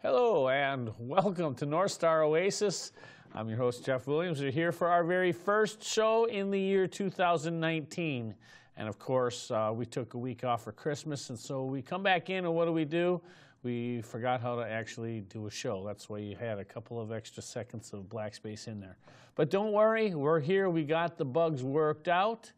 Hello and welcome to North Star Oasis. I'm your host, Jeff Williams. We're here for our very first show in the year 2019. And of course, uh, we took a week off for Christmas, and so we come back in, and what do we do? We forgot how to actually do a show. That's why you had a couple of extra seconds of black space in there. But don't worry, we're here. We got the bugs worked out.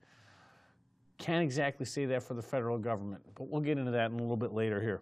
Can't exactly say that for the federal government, but we'll get into that in a little bit later here.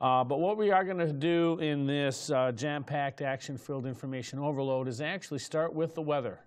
Uh, but what we are going to do in this uh, jam-packed, action-filled information overload is actually start with the weather.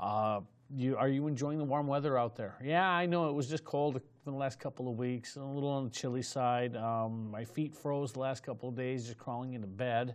Uh, you, are you enjoying the warm weather out there? Yeah, I know it was just cold for the last couple of weeks, a little on the chilly side. Um, my feet froze the last couple of days just crawling into bed.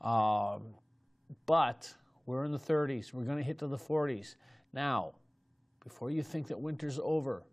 Um, but we're in the 30s. We're going to hit to the 40s. Now, before you think that winter's over,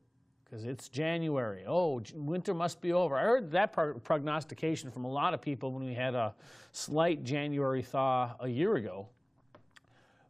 because it's January. Oh, winter must be over. I heard that prognostication from a lot of people when we had a slight January thaw a year ago.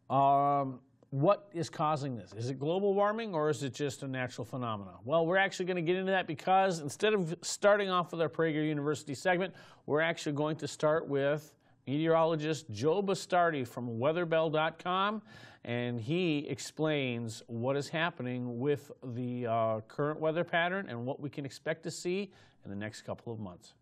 Um, what is causing this? Is it global warming or is it just a natural phenomenon? Well, we're actually going to get into that because instead of starting off with our Prager University segment, we're actually going to start with meteorologist Joe Bastardi from weatherbell.com and he explains what is happening with the uh, current weather pattern and what we can expect to see in the next couple of months.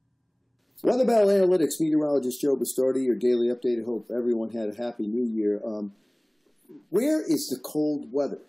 Weather Bell Analytics meteorologist Joe Bastardi, your daily update. I hope everyone had a happy new year. Um, where is the cold weather?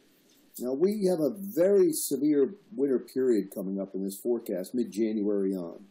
Now, we have a very severe winter period coming up in this forecast, mid January on.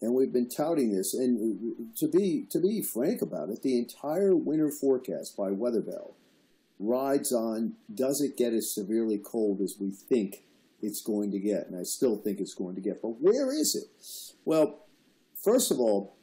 And we've been touting this. And to be, to be frank about it, the entire winter forecast by Weather Bell rides on does it get as severely cold as we think it's going to get? And I still think it's going to get. But where is it? Well, first of all,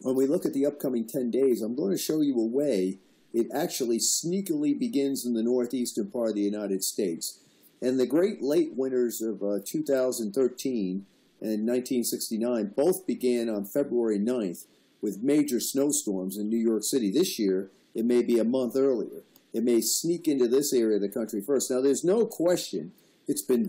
when we look at the upcoming 10 days, I'm going to show you a way it actually sneakily begins in the northeastern part of the United States. And the great late winters of uh, 2013 and 1969 both began on February 9th with major snowstorms in New York City. This year, it may be a month earlier it may sneak into this area of the country first. Now, there's no question it's been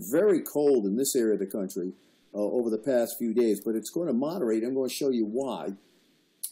very cold in this area of the country uh, over the past few days, but it's going to moderate. I'm going to show you why.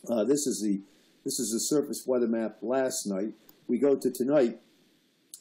Uh, this is the this is the surface weather map last night. We go to tonight,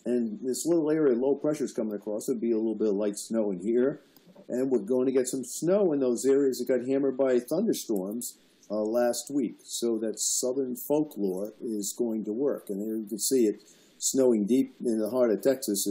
and this little area of low pressure is coming across. There'll be a little bit of light snow in here, and we're going to get some snow in those areas that got hammered by thunderstorms uh, last week. So that southern folklore is going to work, and there you can see it snowing deep in the heart of Texas.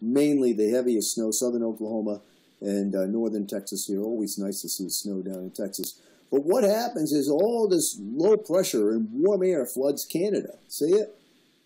Mainly the heaviest snow, southern Oklahoma and uh, northern Texas here. Always nice to see snow down in Texas. But what happens is all this low pressure and warm air floods Canada. See it?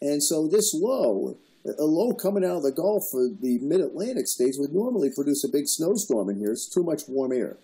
And so this low, a low coming out of the Gulf for the mid-Atlantic states would normally produce a big snowstorm in here. It's too much warm air.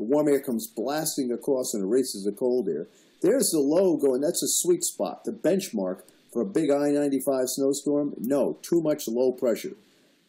The warm air comes blasting across and erases the cold air. There's the low going, that's a sweet spot, the benchmark for a big I-95 snowstorm? No, too much low pressure.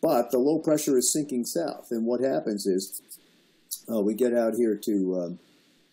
But the low pressure is sinking south, and what happens is uh, we get out here to, um,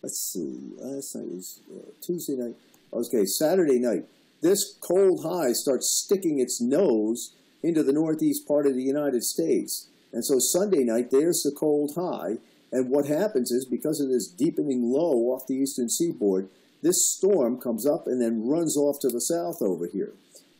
let's see, last night was uh, Tuesday night. Okay, Saturday night. This cold high starts sticking its nose into the northeast part of the United States. And so Sunday night, there's the cold high. And what happens is, because of this deepening low off the eastern seaboard, this storm comes up and then runs off to the south over here.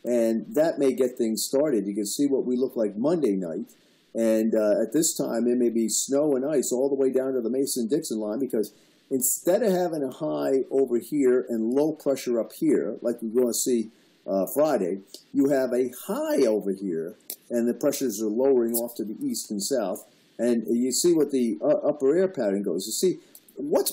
And that may get things started. You can see what we look like Monday night. And uh, at this time, it may be snow and ice all the way down to the Mason-Dixon line because instead of having a high over here and low pressure up here, like we're going to see uh, Friday, you have a high over here, and the pressures are lowering off to the east and south. And you see what the uh, upper air pattern goes. You see, what's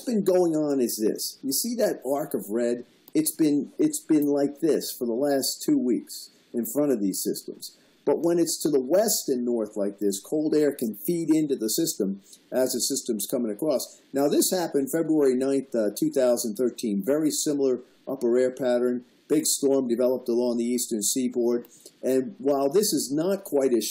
been going on is this. You see that arc of red? It's been, it's been like this for the last two weeks in front of these systems. But when it's to the west and north like this, cold air can feed into the system as the system's coming across. Now, this happened February 9th, uh, 2013. Very similar upper air pattern. Big storm developed along the eastern seaboard. And while this is not quite as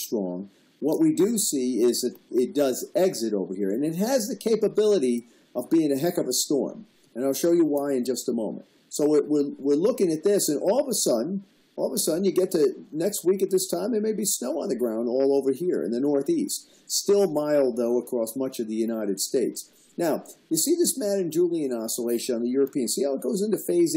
strong, what we do see is that it does exit over here. And it has the capability of being a heck of a storm. And I'll show you why in just a moment. So we're, we're, looking at this, and all of a sudden, all of a sudden you get to next week at this time, there may be snow on the ground all over here in the Northeast. Still mild, though, across much of the United States. Now, you see this Madden-Julian oscillation on the European. See how it goes into phase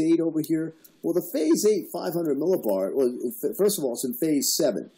8 over here? Well, the phase 8 500 millibar, well, first of all, it's in phase 7.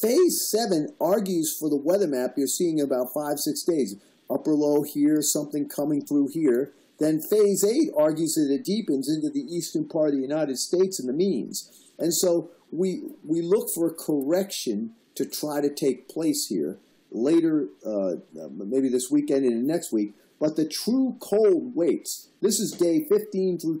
Phase 7 argues for the weather map you're seeing in about 5, 6 days. Upper low here, something coming through here. Then phase 8 argues that it deepens into the eastern part of the United States and the means. And so we, we look for a correction to try to take place here later, uh, maybe this weekend and next week. But the true cold waits. this is day 15 through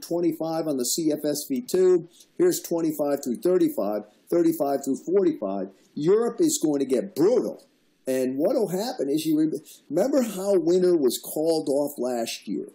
25 on the CFSV2. Here's 25 through 35, 35 through 45. Europe is going to get brutal. And what will happen is you remember how winter was called off last year.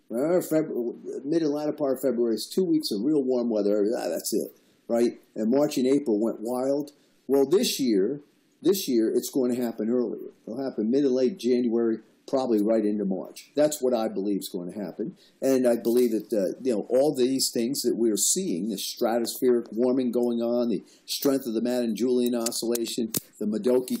Remember February, mid and latter part of February, it's two weeks of real warm weather. Ah, that's it, right? And March and April went wild. Well, this year, this year it's going to happen earlier. It'll happen mid and late January, probably right into March. That's what I believe is going to happen, and I believe that uh, you know all these things that we're seeing, the stratospheric warming going on, the strength of the Madden-Julian oscillation, the Modoki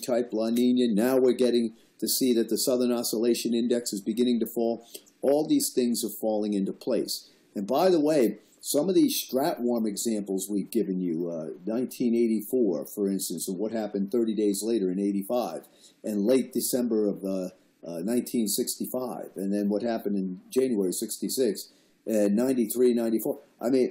type La Nina. Now we're getting to see that the Southern Oscillation Index is beginning to fall. All these things are falling into place. And by the way, some of these stratwarm examples we've given you, uh, 1984, for instance, and what happened 30 days later in 85, and late December of uh, uh, 1965, and then what happened in January 66, and 93, 94. I mean,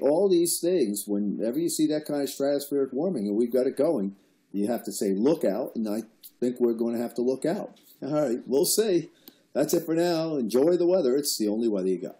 all these things, whenever you see that kind of stratospheric warming, and we've got it going, you have to say, look out, and I think we're going to have to look out. All right, we'll see. That's it for now. Enjoy the weather. It's the only weather you got.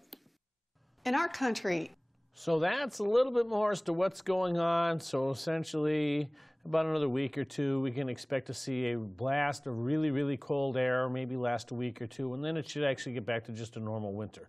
In our country. So that's a little bit more as to what's going on. So essentially, about another week or two, we can expect to see a blast of really, really cold air, maybe last a week or two, and then it should actually get back to just a normal winter.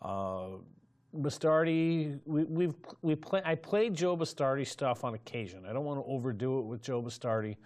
Uh, Bastardi, we, we've we play, I played Joe Bastardi stuff on occasion. I don't want to overdo it with Joe Bastardi,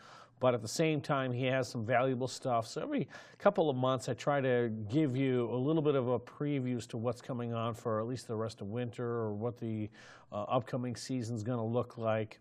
but at the same time, he has some valuable stuff. So every couple of months, I try to give you a little bit of a preview as to what's coming on for at least the rest of winter or what the uh, upcoming season is going to look like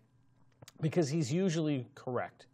because he's usually correct.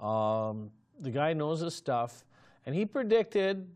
Um, the guy knows his stuff, and he predicted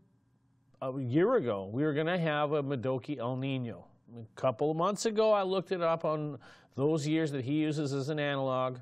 a year ago we were going to have a Modoki El Nino. A couple of months ago, I looked it up on those years that he uses as an analog,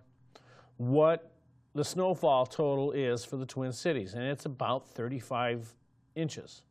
what the snowfall total is for the Twin Cities, and it's about 35 inches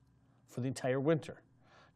for the entire winter.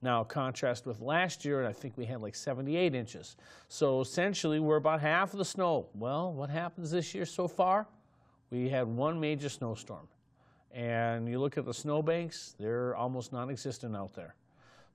Now, contrast with last year, and I think we had like 78 inches. So essentially, we're about half of the snow. Well, what happens this year so far? We had one major snowstorm. And you look at the snowbanks, they're almost non existent out there.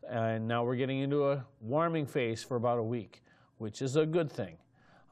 And now we're getting into a warming phase for about a week, which is a good thing.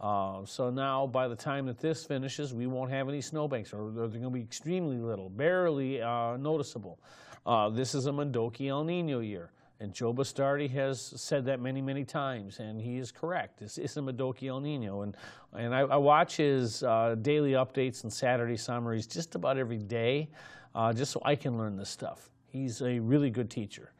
Uh, so now, by the time that this finishes, we won't have any snowbanks, or they're going to be extremely little, barely uh, noticeable. Uh, this is a Modoki El Nino year. And Joe Bastardi has said that many, many times, and he is correct. It's is a Modoki El Nino. And, and I, I watch his uh, daily updates and Saturday summaries just about every day, uh, just so I can learn this stuff. He's a really good teacher.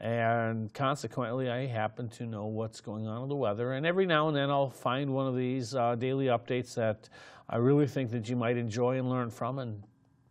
And consequently, I happen to know what's going on with the weather. And every now and then, I'll find one of these uh, daily updates that I really think that you might enjoy and learn from. And,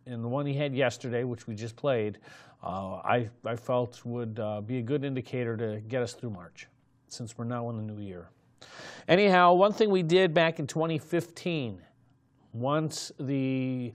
and the one he had yesterday, which we just played, uh, I, I felt would uh, be a good indicator to get us through March, since we're now in the new year. Anyhow, one thing we did back in 2015, once the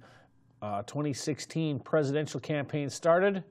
uh, 2016 presidential campaign started,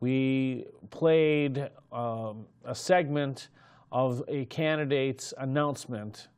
we played um, a segment of a candidate's announcement,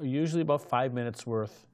usually about five minutes worth,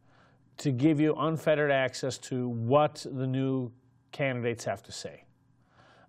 to give you unfettered access to what the new candidates have to say.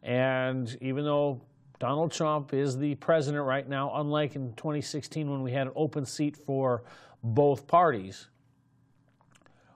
And even though Donald Trump is the president right now, unlike in 2016 when we had an open seat for both parties,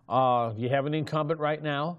uh, you have an incumbent right now,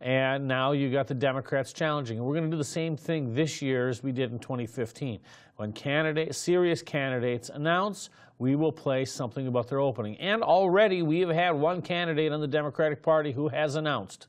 and now you got the Democrats challenging. And we're going to do the same thing this year as we did in 2015. When candidate, serious candidates announce, we will play something about their opening. And already we have had one candidate on the Democratic Party who has announced.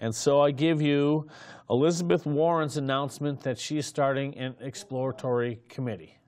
And so I give you Elizabeth Warren's announcement that she is starting an exploratory committee.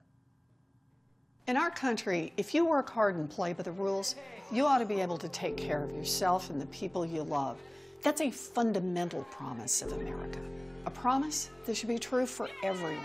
In our country, if you work hard and play by the rules, you ought to be able to take care of yourself and the people you love. That's a fundamental promise of America, a promise that should be true for everyone.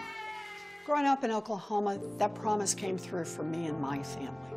Growing up in Oklahoma, that promise came through for me and my family.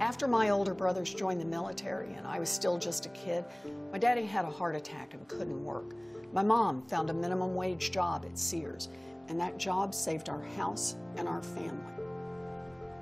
After my older brothers joined the military and I was still just a kid, my daddy had a heart attack and couldn't work. My mom found a minimum wage job at Sears, and that job saved our house and our family.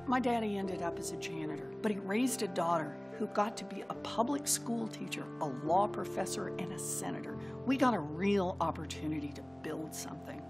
My daddy ended up as a janitor, but he raised a daughter who got to be a public school teacher, a law professor, and a senator. We got a real opportunity to build something.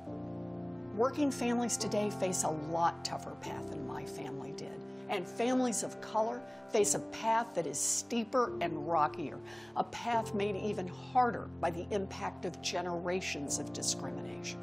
Working families today face a lot tougher path than my family did. And families of color face a path that is steeper and rockier, a path made even harder by the impact of generations of discrimination.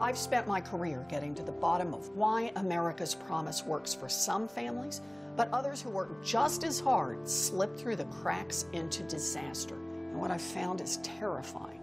I've spent my career getting to the bottom of why America's promise works for some families, but others who work just as hard slip through the cracks into disaster. And what I've found is terrifying.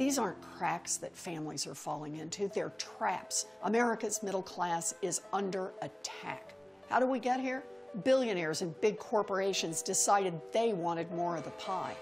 These aren't cracks that families are falling into, they're traps. America's middle class is under attack. How do we get here? Billionaires and big corporations decided they wanted more of the pie.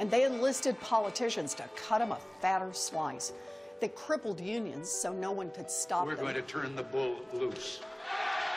And they enlisted politicians to cut them a fatter slice. They crippled unions so no one could stop them. We're going to turn the bull loose.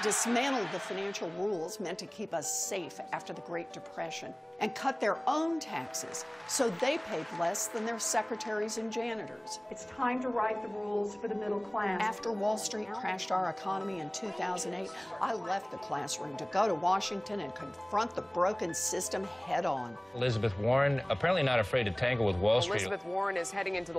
dismantled the financial rules meant to keep us safe after the Great Depression, and cut their own taxes so they paid less than their secretaries and janitors. It's time to write the rules for the middle class. After Wall Street crashed our economy in 2008, I left the classroom to go to Washington and confront the broken system head on. Elizabeth Warren apparently not afraid to tangle with Wall Street. Elizabeth Warren is heading into the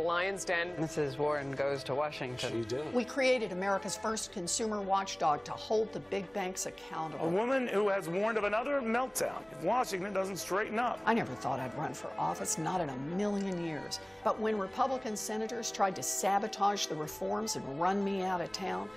Lion's Den. Mrs. Warren goes to Washington. She did. We created America's first consumer watchdog to hold the big banks accountable. A woman who has warned of another meltdown if Washington doesn't straighten up. I never thought I'd run for office, not in a million years. But when Republican senators tried to sabotage the reforms and run me out of town,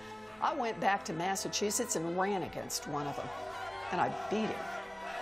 I went back to Massachusetts and ran against one of them. And I beat him.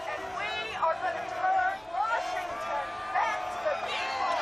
And we are going to turn Washington back to the people.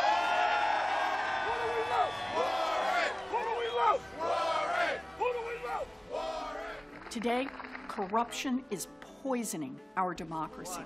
Who do we love? Warren! Who do we love? Warren! Who do we love? Warren! Today, corruption is poisoning our democracy.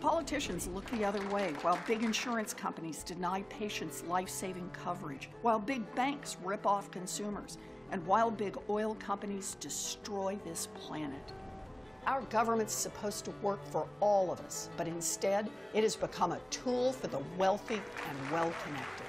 Politicians look the other way while big insurance companies deny patients life saving coverage, while big banks rip off consumers, and while big oil companies destroy this planet. Our government's supposed to work for all of us, but instead, it has become a tool for the wealthy and well connected.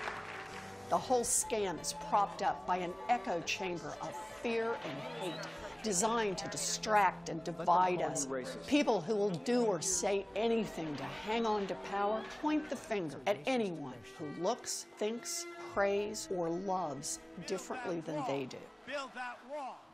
The whole scam is propped up by an echo chamber of fear and hate designed to distract and divide us. People who will do or say anything to hang on to power point the finger at anyone who looks, thinks, prays, or loves differently than they do.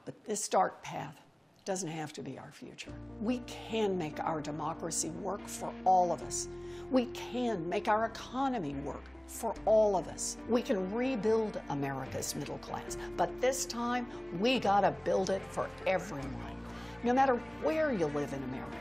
But this dark path doesn't have to be our future. We can make our democracy work for all of us. We can make our economy work for all of us. We can rebuild America's middle class, but this time we gotta build it for everyone. No matter where you live in America,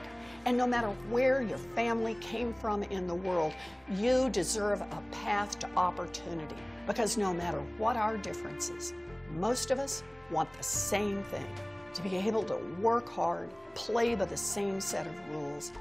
and no matter where your family came from in the world, you deserve a path to opportunity. Because no matter what our differences, most of us want the same thing to be able to work hard, play by the same set of rules,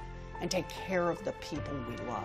and take care of the people we love.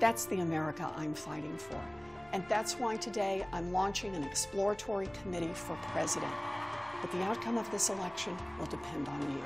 That's the America I'm fighting for. And that's why today I'm launching an exploratory committee for president. But the outcome of this election will depend on you.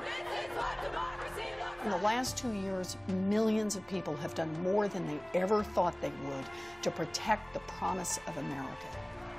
In the last two years, millions of people have done more than they ever thought they would to protect the promise of America.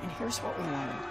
And here's what we learned.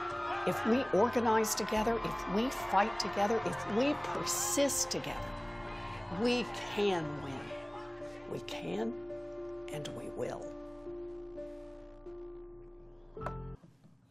If we organize together, if we fight together, if we persist together, we can win. We can and we will.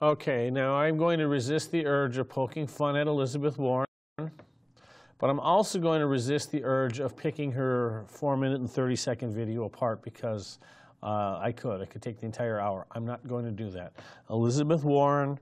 Okay, now I'm going to resist the urge of poking fun at Elizabeth Warren, but I'm also going to resist the urge of picking her four minute and 30 second video apart because uh, I could. I could take the entire hour. I'm not going to do that. Elizabeth Warren,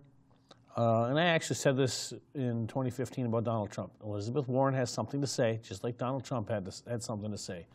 uh, and I actually said this in 2015 about Donald Trump. Elizabeth Warren has something to say, just like Donald Trump had, to, had something to say.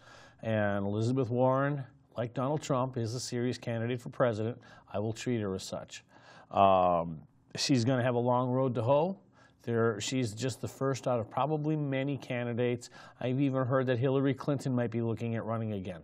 And Elizabeth Warren, like Donald Trump, is a serious candidate for president. I will treat her as such. Um, she's going to have a long road to hoe. There, she's just the first out of probably many candidates. I've even heard that Hillary Clinton might be looking at running again.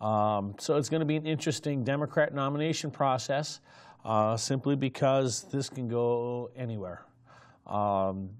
Um, so it's going to be an interesting Democrat nomination process uh, simply because this can go anywhere. Um,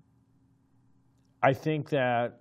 I think that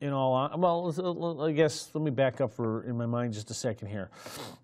in all well, I guess let me back up for in my mind just a second here.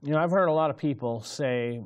You know, I've heard a lot of people say,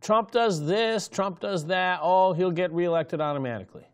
Trump does this, Trump does that. Oh, he'll get reelected automatically.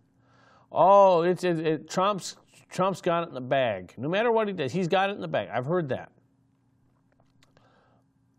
Oh, it's it, it, Trump's Trump's got it in the bag. No matter what he does, he's got it in the bag. I've heard that.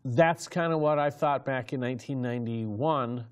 That's kind of what I thought back in 1991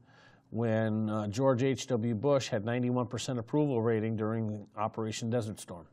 when uh, George H.W. Bush had 91% approval rating during Operation Desert Storm.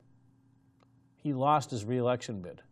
He lost his reelection bid.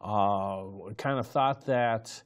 Uh, kind of thought that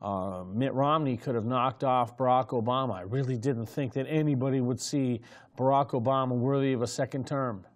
uh, Mitt Romney could have knocked off Barack Obama. I really didn't think that anybody would see Barack Obama worthy of a second term.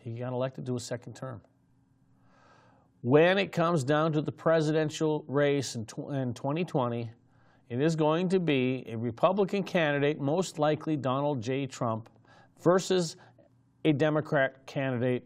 He got elected to a second term. When it comes down to the presidential race in, in 2020, it is going to be a Republican candidate, most likely Donald J. Trump, versus a Democrat candidate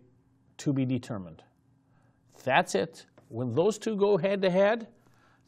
to be determined. That's it. When those two go head to head,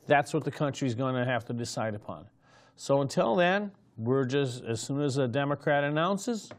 that's what the country's going to have to decide upon. So until then, we're just, as soon as a Democrat announces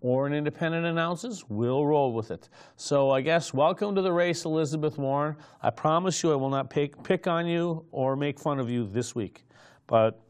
or an independent announces, we'll roll with it. So I guess welcome to the race, Elizabeth Warren. I promise you I will not pick, pick on you or make fun of you this week. But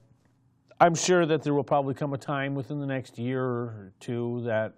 I'm sure that there will probably come a time within the next year or two that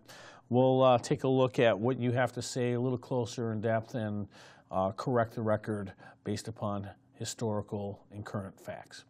we'll uh, take a look at what you have to say a little closer in depth and uh, correct the record based upon historical and current facts.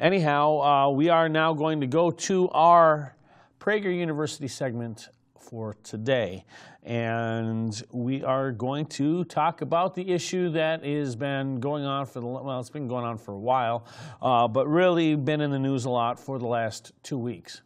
Anyhow, uh, we are now going to go to our Prager University segment for today. And we are going to talk about the issue that has been going on for the, well, it's been going on for a while, uh, but really been in the news a lot for the last two weeks.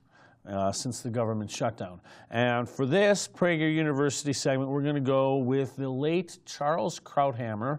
Uh, since the government shutdown. And for this Prager University segment, we're going to go with the late Charles Krauthammer,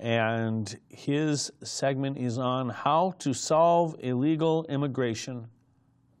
and his segment is on how to solve illegal immigration,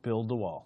build the wall.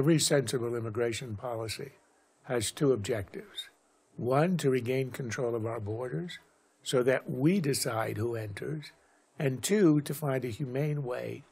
Every sensible immigration policy has two objectives. One, to regain control of our borders so that we decide who enters, and two, to find a humane way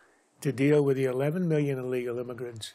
to deal with the 11 million illegal immigrants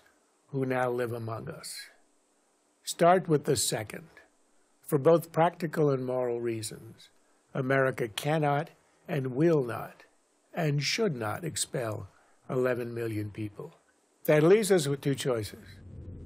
who now live among us. Start with the second. For both practical and moral reasons, America cannot and will not and should not expel 11 million people. That leaves us with two choices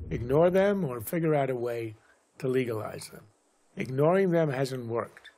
ignore them or figure out a way to legalize them. Ignoring them hasn't worked.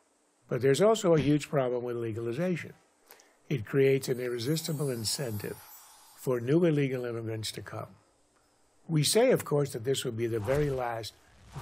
But there's also a huge problem with legalization. It creates an irresistible incentive for new illegal immigrants to come. We say, of course, that this will be the very last,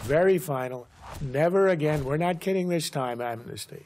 very final, never again, we're not kidding this time, amnesty.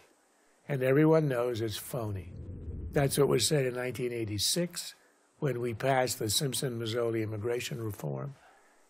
And everyone knows it's phony. That's what was said in 1986 when we passed the Simpson Mazzoli immigration reform.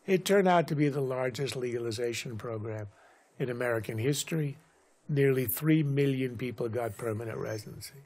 It turned out to be the largest legalization program in American history. Nearly 3 million people got permanent residency.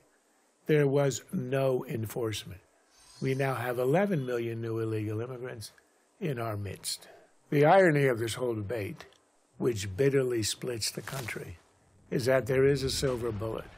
There was no enforcement. We now have 11 million new illegal immigrants in our midst. The irony of this whole debate, which bitterly splits the country, is that there is a silver bullet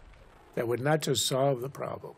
that would not just solve the problem,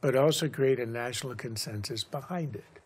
but also create a national consensus behind it.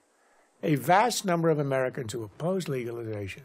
A vast number of Americans who oppose legalization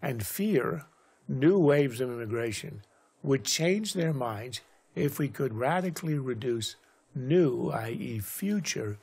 and fear new waves of immigration would change their minds if we could radically reduce new, i.e., future,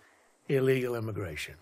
illegal immigration.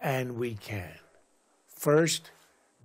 And we can. First,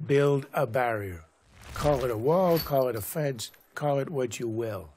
build a barrier. Call it a wall, call it a fence, call it what you will.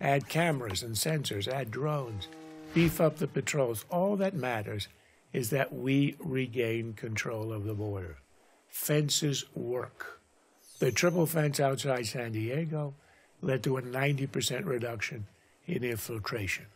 Add cameras and sensors, add drones, beef up the patrols. All that matters is that we regain control of the border. Fences work. The triple fence outside San Diego led to a 90% reduction in infiltration.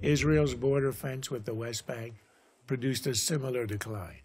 Israel's border fence with the West Bank produced a similar decline.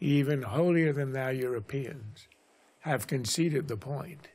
Even holier than thou Europeans have conceded the point.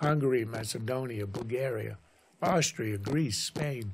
Hungary, Macedonia, Bulgaria, Austria, Greece, Spain,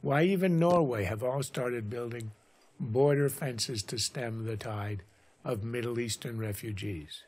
why even Norway have all started building border fences to stem the tide of Middle Eastern refugees.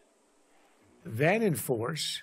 Then enforce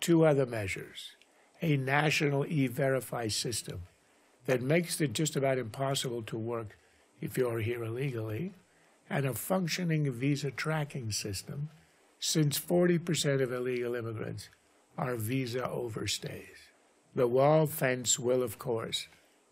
two other measures a national e verify system that makes it just about impossible to work if you're here illegally, and a functioning visa tracking system, since 40% of illegal immigrants are visa overstays. The wall fence will, of course,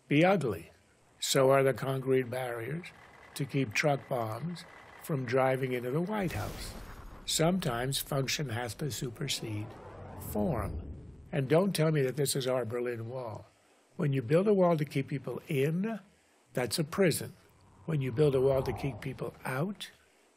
be ugly. So are the concrete barriers to keep truck bombs from driving into the White House. Sometimes function has to supersede form. And don't tell me that this is our Berlin Wall. When you build a wall to keep people in, that's a prison. When you build a wall to keep people out,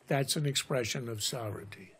that's an expression of sovereignty.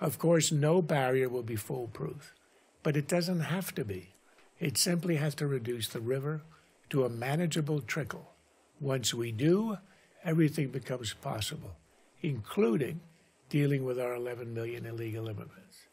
Of course, no barrier will be foolproof, but it doesn't have to be. It simply has to reduce the river to a manageable trickle. Once we do, everything becomes possible, including dealing with our 11 million illegal immigrants.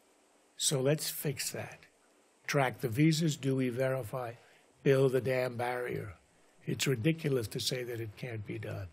So let's fix that. Track the visas, do we verify, build the damn barrier. It's ridiculous to say that it can't be done.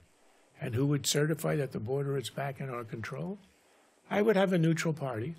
And who would certify that the border is back in our control? I would have a neutral party,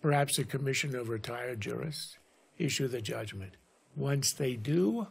perhaps a commission of retired jurists, issue the judgment. Once they do,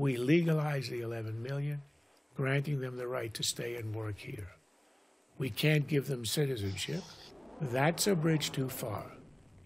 we legalize the 11 million, granting them the right to stay and work here. We can't give them citizenship. That's a bridge too far.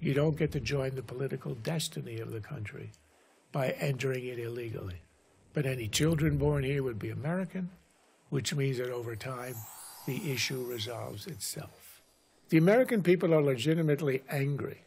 You don't get to join the political destiny of the country by entering it illegally. But any children born here would be American, which means that over time, the issue resolves itself. The American people are legitimately angry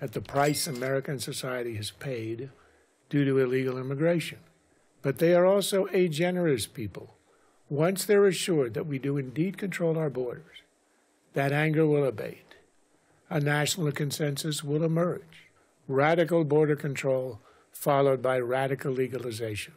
at the price American society has paid due to illegal immigration. But they are also a generous people. Once they're assured that we do indeed control our borders, that anger will abate. A national consensus will emerge. Radical border control followed by radical legalization.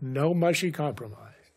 No mushy compromise.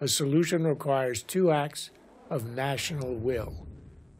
A solution requires two acts of national will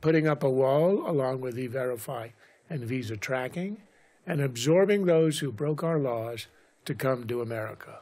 putting up a wall along with e verify and visa tracking, and absorbing those who broke our laws to come to America.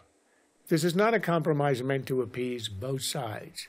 This is not a compromise meant to appease both sides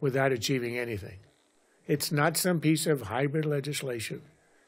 without achieving anything. It's not some piece of hybrid legislation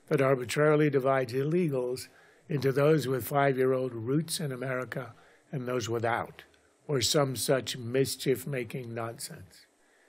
that arbitrarily divides illegals into those with five year old roots in America and those without, or some such mischief making nonsense.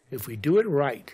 If we do it right,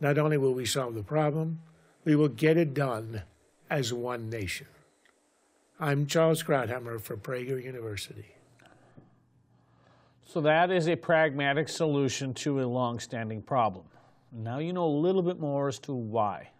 not only will we solve the problem, we will get it done as one nation. I'm Charles Krauthammer for Prager University. So that is a pragmatic solution to a long-standing problem. Now you know a little bit more as to why.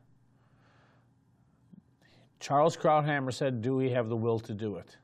Charles Krauthammer said, do we have the will to do it?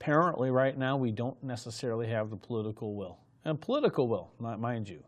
Apparently right now we don't necessarily have the political will. And political will, mind you.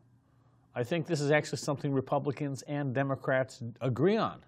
I think this is actually something Republicans and Democrats agree on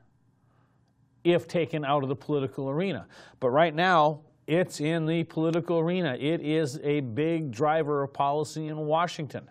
if taken out of the political arena. But right now, it's in the political arena. It is a big driver of policy in Washington.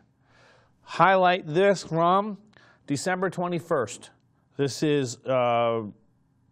Highlight this from December 21st. This is uh,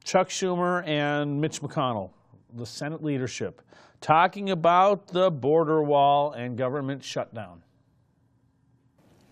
Chuck Schumer and Mitch McConnell, the Senate leadership, talking about the border wall and government shutdown.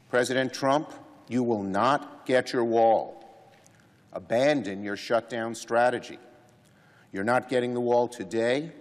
President Trump, you will not get your wall. Abandon your shutdown strategy. You're not getting the wall today,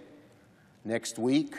next week,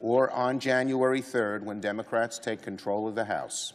or on January 3rd when Democrats take control of the House.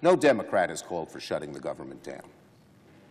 No Democrat has called for shutting the government down.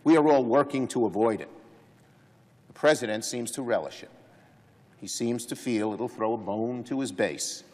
We are all working to avoid it. The President seems to relish it. He seems to feel it'll throw a bone to his base.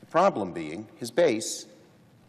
The problem being, his base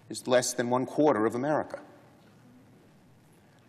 is less than one quarter of America.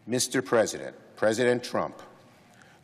Mr. President, President Trump,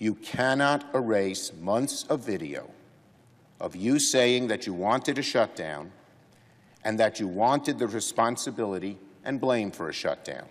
you cannot erase months of video of you saying that you wanted a shutdown and that you wanted the responsibility and blame for a shutdown.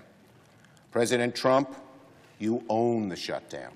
President Trump, you own the shutdown.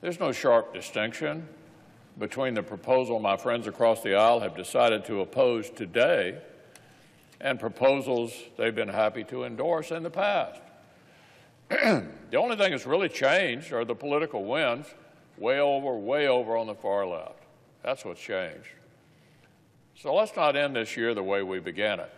There's no sharp distinction between the proposal my friends across the aisle have decided to oppose today and proposals they've been happy to endorse in the past. The only thing that's really changed are the political winds, way over, way over on the far left. That's what's changed. So let's not end this year the way we began it,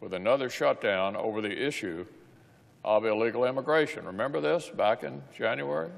with another shutdown over the issue of illegal immigration. Remember this back in January?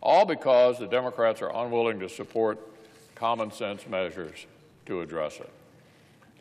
All because the Democrats are unwilling to support common sense measures to address it.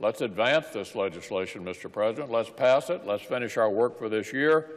Let's advance this legislation, Mr. President. Let's pass it. Let's finish our work for this year.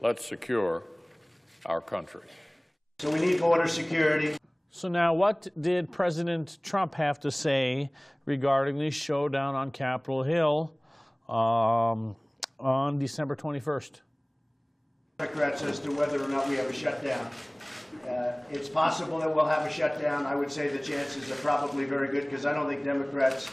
Let's secure our country. So we need border security. So now, what did President Trump have to say regarding the showdown on Capitol Hill um, on December 21st? Democrats as to whether or not we have a shutdown. Uh, it's possible that we'll have a shutdown. I would say the chances are probably very good because I don't think Democrats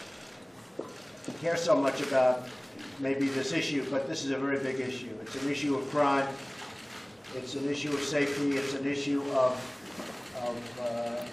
care so much about maybe this issue, but this is a very big issue. It's an issue of crime. It's an issue of safety. It's an issue of, of uh,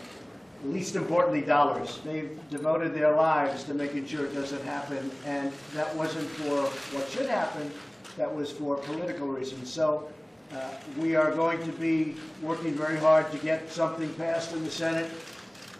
least importantly, dollars. They've devoted their lives to making sure it doesn't happen, and that wasn't for what should happen. That was for political reasons. So uh, we are going to be working very hard to get something passed in the Senate.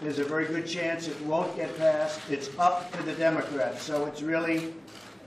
There's a very good chance it won't get passed. It's up to the Democrats. So it's really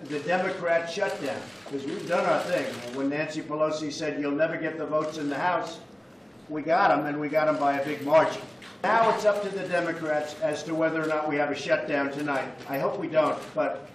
the Democrat shutdown, because we've done our thing. When Nancy Pelosi said, you'll never get the votes in the House, we got them, and we got them by a big margin. Now it's up to the Democrats as to whether or not we have a shutdown tonight. I hope we don't, but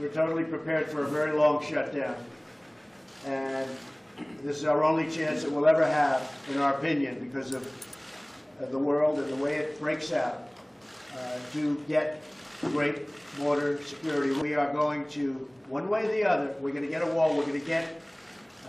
we're totally prepared for a very long shutdown. And this is our only chance that we'll ever have, in our opinion, because of, of the world and the way it breaks out, uh, to get great border security. We are going to, one way or the other, we're going to get a wall, we're going to get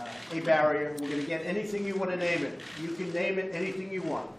uh, a barrier, we're going to get anything you want to name it. You can name it anything you want.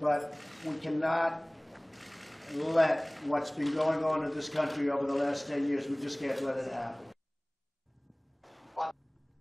But we cannot let what's been going on in this country over the last 10 years, we just can't let it happen.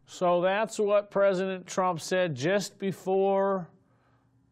So that's what President Trump said just before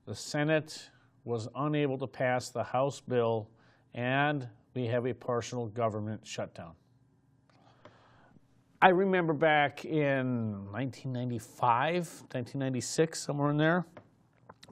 the Senate was unable to pass the House bill and we have a partial government shutdown. I remember back in 1995, 1996, somewhere in there,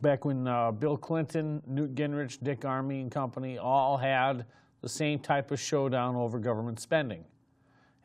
back when uh, Bill Clinton, Newt Gingrich, Dick Armey and company all had the same type of showdown over government spending.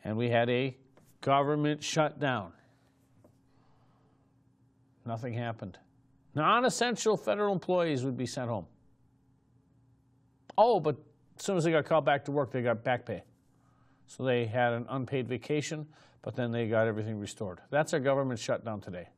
And we had a government shutdown. Nothing happened. Non-essential federal employees would be sent home. Oh, but as soon as they got called back to work, they got back pay. So they had an unpaid vacation, but then they got everything restored. That's our government shutdown today.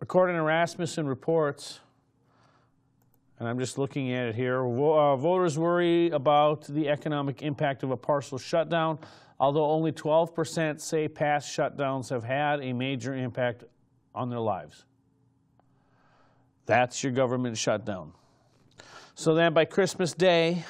According to Rasmussen reports, and I'm just looking at it here, uh, voters worry about the economic impact of a partial shutdown, although only 12% say past shutdowns have had a major impact on their lives. That's your government shutdown. So then by Christmas Day,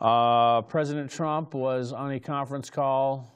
uh, President Trump was on a conference call,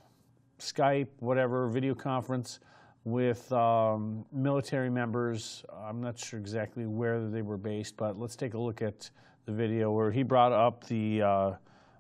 Skype, whatever, video conference with um, military members. I'm not sure exactly where they were based, but let's take a look at the video where he brought up the uh,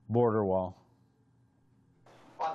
border wall.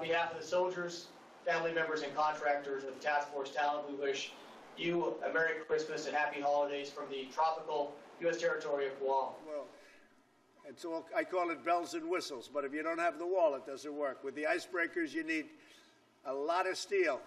On behalf of the soldiers, family members, and contractors of Task Force Talon, we wish you a Merry Christmas and Happy Holidays from the tropical U.S. territory of Guam. Well, it's all, I call it bells and whistles, but if you don't have the wall, it doesn't work. With the icebreakers, you need a lot of steel.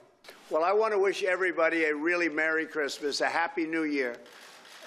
Well, I want to wish everybody a really Merry Christmas, a Happy New Year.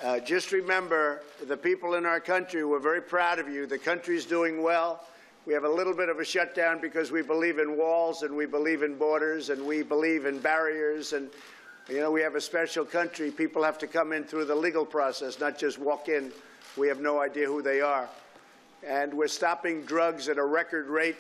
Uh, just remember, the people in our country, we're very proud of you. The country's doing well. We have a little bit of a shutdown because we believe in walls and we believe in borders and we believe in barriers and you know, we have a special country. People have to come in through the legal process, not just walk in. We have no idea who they are. And we're stopping drugs at a record rate,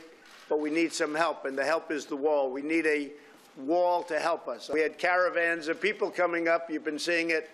but we need some help, and the help is the wall. We need a wall to help us. We had caravans of people coming up. You've been seeing it.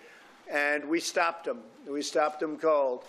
And we stopped them. We stopped them cold.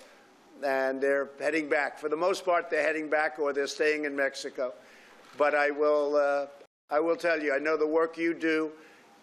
And they're heading back. For the most part, they're heading back or they're staying in Mexico. But I will, uh, I will tell you, I know the work you do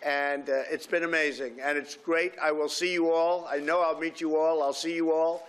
and uh, it's been amazing. And it's great. I will see you all. I know I'll meet you all. I'll see you all.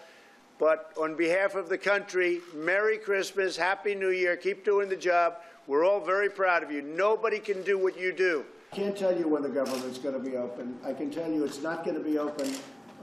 But on behalf of the country, Merry Christmas, Happy New Year. Keep doing the job. We're all very proud of you. Nobody can do what you do. I can't tell you when the government's going to be open. I can tell you it's not going to be open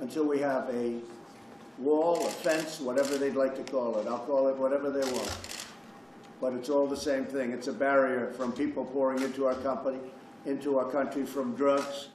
until we have a wall, a fence, whatever they'd like to call it. I'll call it whatever they want. But it's all the same thing. It's a barrier from people pouring into our company, into our country from drugs.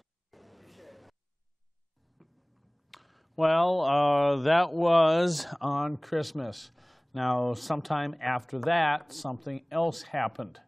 Well, uh, that was on Christmas. Now, sometime after that, something else happened.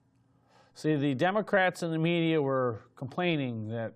See, the Democrats and the media were complaining that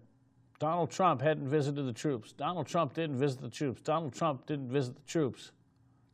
Donald Trump hadn't visited the troops. Donald Trump didn't visit the troops. Donald Trump didn't visit the troops.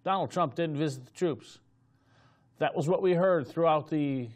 Donald Trump didn't visit the troops. That was what we heard throughout the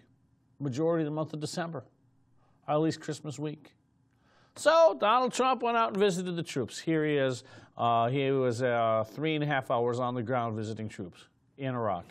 majority of the month of December, or at least Christmas week. So Donald Trump went out and visited the troops. Here he is. Uh, he was uh, three and a half hours on the ground visiting troops in Iraq.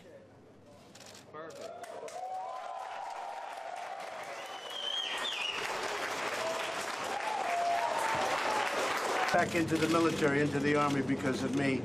Back into the military, into the army because of me.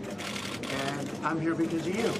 And I'm here because of you.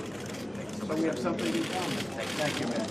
So we have something in common. Thank you, man.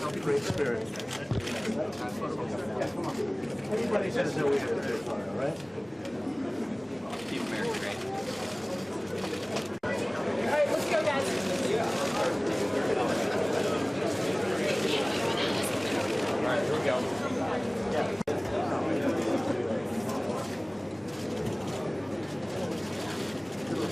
Some great spirit. Yeah. Everybody says that we have a good fire, right? Keep America great. All right, let's go, guys. All right, here we go.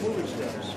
Movie stars.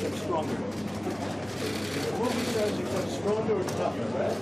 Get stronger. Movie stars become stronger and tougher, right?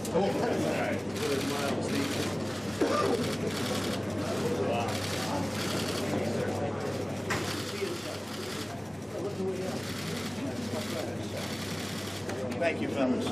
Thank you, fellas.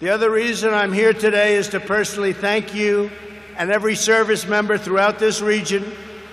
The other reason I'm here today is to personally thank you and every service member throughout this region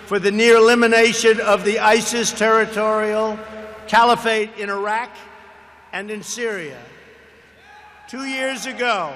for the near elimination of the ISIS territorial caliphate in Iraq and in Syria. Two years ago,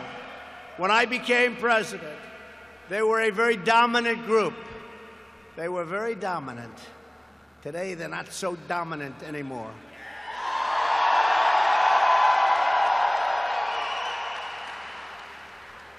when I became president, they were a very dominant group. They were very dominant. Today, they're not so dominant anymore.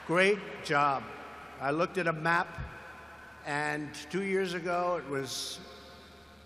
Great job. I looked at a map, and two years ago it was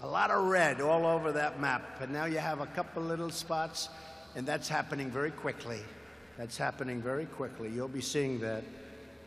a lot of red all over that map. And now you have a couple little spots, and that's happening very quickly. That's happening very quickly. You'll be seeing that.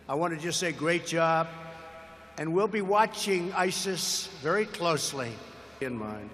I want to just say great job, and we'll be watching ISIS very closely in mind.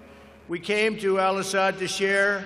We came to Al Asad to share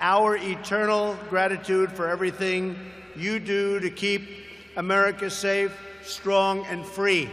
our eternal gratitude for everything you do to keep America safe, strong, and free.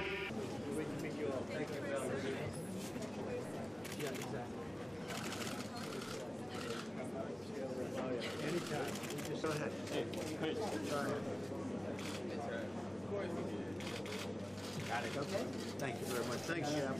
Got it, okay? Thank you very much. Thanks, Jeff.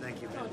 Thank you, man.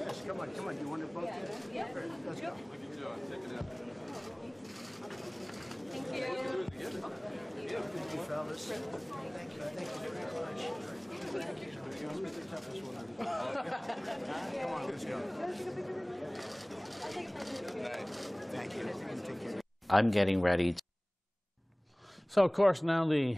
Yes, come on, come on. You want to vote? Yeah. Let's go. Thank you. Thank you, fellas. Thank you. Thank you very much. Thank you. You're the toughest one. Come on, let's go. Thank you. Take care. I'm getting ready. So of course now the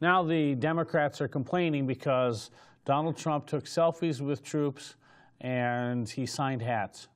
now the Democrats are complaining because Donald Trump took selfies with troops and he signed hats.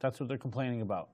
That's what they're complaining about.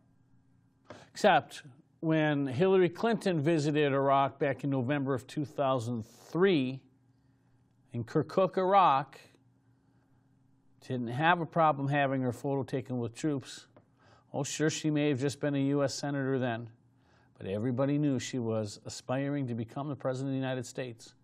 Except when Hillary Clinton visited Iraq back in November of 2003 in Kirkuk, Iraq, didn't have a problem having her photo taken with troops. Oh, sure, she may have just been a U.S. Senator then, but everybody knew she was aspiring to become the President of the United States.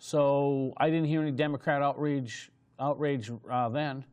So I didn't hear any Democrat outrage, outrage uh, then.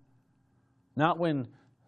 Not when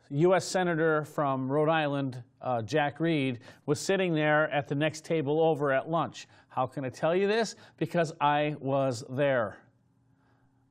U.S. Senator from Rhode Island, uh, Jack Reed, was sitting there at the next table over at lunch. How can I tell you this? Because I was there.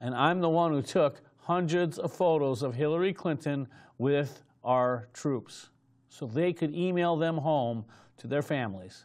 And I'm the one who took hundreds of photos of Hillary Clinton with our troops so they could email them home to their families.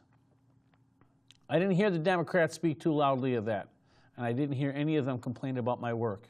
I didn't hear the Democrats speak too loudly of that, and I didn't hear any of them complain about my work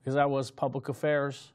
because I was public affairs,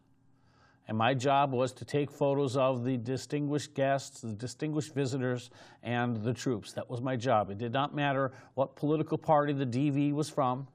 and my job was to take photos of the distinguished guests, the distinguished visitors, and the troops. That was my job. It did not matter what political party the DV was from,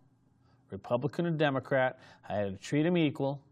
Republican or Democrat. I had to treat them equal.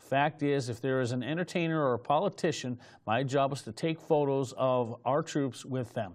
Fact is, if there is an entertainer or a politician, my job is to take photos of our troops with them.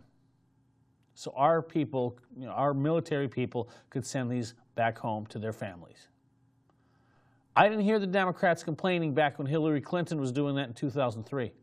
So our people, you know, our military people could send these back home to their families. I didn't hear the Democrats complaining back when Hillary Clinton was doing that in 2003.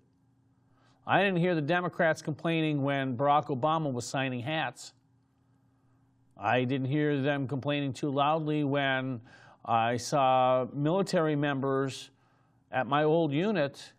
I didn't hear the Democrats complaining when Barack Obama was signing hats. I didn't hear them complaining too loudly when I saw military members at my old unit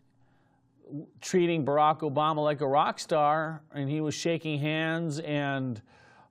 treating Barack Obama like a rock star, and he was shaking hands and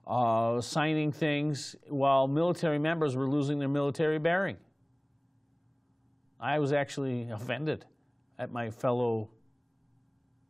uh, signing things while military members were losing their military bearing. I was actually offended at my fellow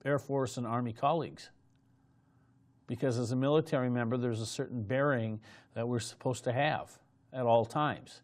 Air Force and Army colleagues because as a military member, there's a certain bearing that we're supposed to have at all times.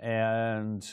And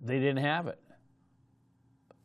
they didn't have it.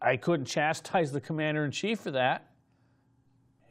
I couldn't chastise the commander in chief for that.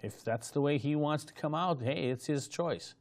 If that's the way he wants to come out, hey, it's his choice.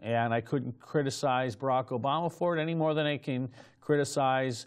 And I couldn't criticize Barack Obama for it any more than I can criticize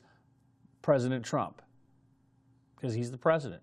President Trump because he's the president.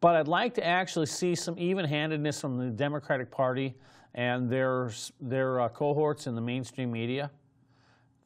But I'd like to actually see some even handedness from the Democratic Party and their, their uh, cohorts in the mainstream media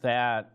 that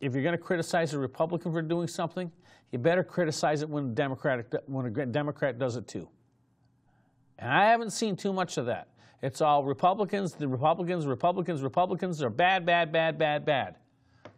if you're going to criticize a Republican for doing something, you better criticize it when a, Democratic, when a Democrat does it too. And I haven't seen too much of that. It's all Republicans, the Republicans, Republicans, Republicans are bad, bad, bad, bad, bad.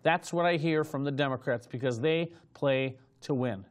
That's what I hear from the Democrats because they play to win.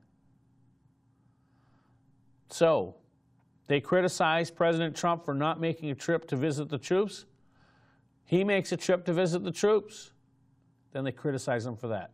So, they criticize President Trump for not making a trip to visit the troops. He makes a trip to visit the troops. Then they criticize him for that.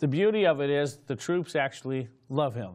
The beauty of it is the troops actually love him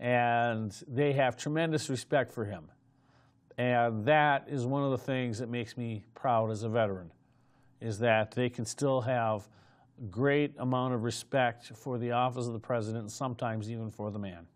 and they have tremendous respect for him. And that is one of the things that makes me proud as a veteran, is that they can still have a great amount of respect for the office of the president and sometimes even for the man.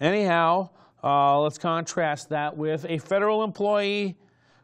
Anyhow, uh, let's contrast that with a federal employee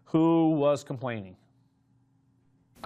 who was complaining.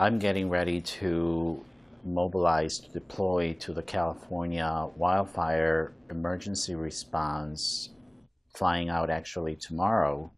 I'm getting ready to mobilized, deploy to the California wildfire emergency response, flying out actually tomorrow.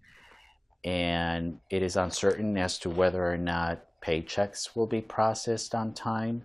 And it is uncertain as to whether or not paychecks will be processed on time.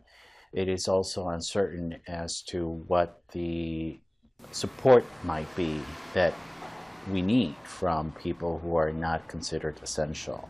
It is also uncertain as to what the support might be that we need from people who are not considered essential.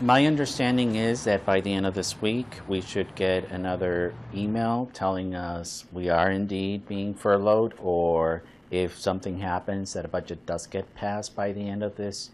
My understanding is that by the end of this week, we should get another email telling us we are indeed being furloughed, or if something happens that a budget does get passed by the end of this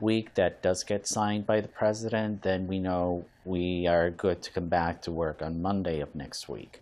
week that does get signed by the president, then we know we are good to come back to work on Monday of next week.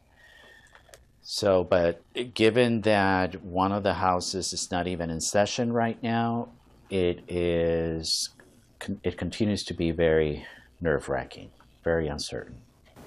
So, but given that one of the houses is not even in session right now, it is it continues to be very nerve-wracking, very uncertain.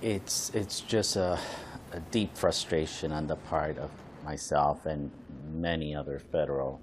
It's it's just a, a deep frustration on the part of myself and many other federal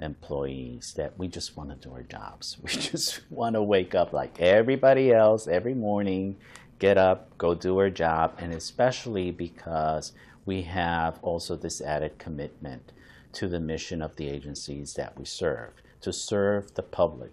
employees that we just want to do our jobs. We just want to wake up like everybody else every morning, get up, go do our job, and especially because we have also this added commitment to the mission of the agencies that we serve, to serve the public,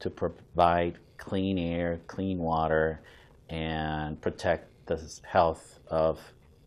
to provide clean air, clean water, and protect the health of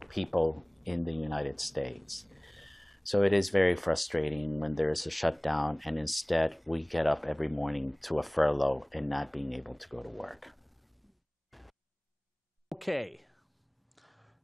people in the United States. So it is very frustrating when there is a shutdown and instead we get up every morning to a furlough and not being able to go to work. Okay.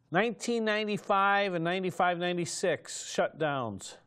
1995 and 95 96 shutdowns.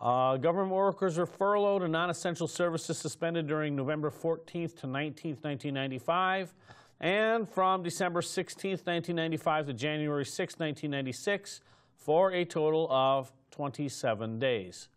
Uh, government workers were furloughed and non-essential services suspended during November 14th to 19th, 1995. and from December 16th, 1995 to January 6, 1996, for a total of 27 days.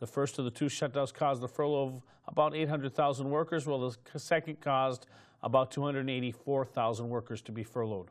The first of the two shutdowns caused the furlough of about 800,000 workers, while the second caused about 284,000 workers to be furloughed.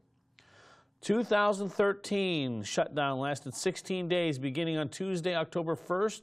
2013 shutdown lasted 16 days beginning on Tuesday, October 1st.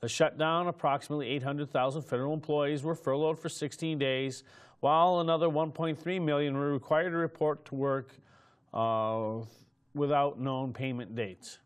The shutdown, approximately 800,000 federal employees were furloughed for 16 days, while another 1.3 million were required to report to work uh, without known payment dates.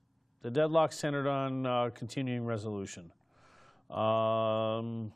The deadlock centered on uh, continuing resolution. Um,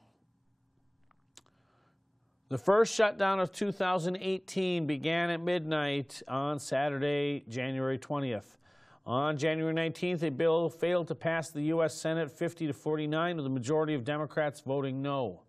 the first shutdown of 2018 began at midnight on Saturday, January 20th. On January 19th, a bill failed to pass the U.S. Senate 50 to 49, with the majority of Democrats voting no.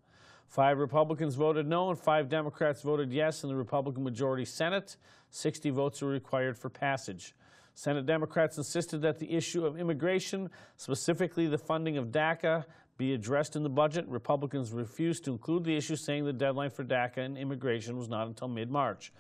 Five Republicans voted no, and five Democrats voted yes in the Republican majority Senate. 60 votes were required for passage. Senate Democrats insisted that the issue of immigration, specifically the funding of DACA, be addressed in the budget. Republicans refused to include the issue, saying the deadline for DACA and immigration was not until mid March.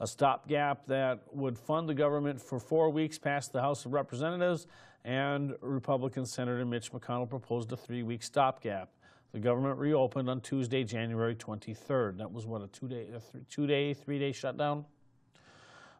A stopgap that would fund the government for four weeks passed the House of Representatives, and Republican Senator Mitch McConnell proposed a three week stopgap. The government reopened on Tuesday, January 23rd. That was what, a two day, a th- two day, three day shutdown?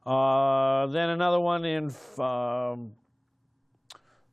Uh, then another one in um,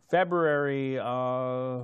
February, uh,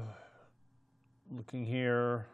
looking here,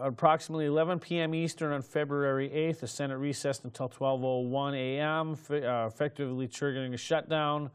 approximately 11 p.m. Eastern on February 8th, the Senate recessed until 12:01 a.m., uh, effectively triggering a shutdown.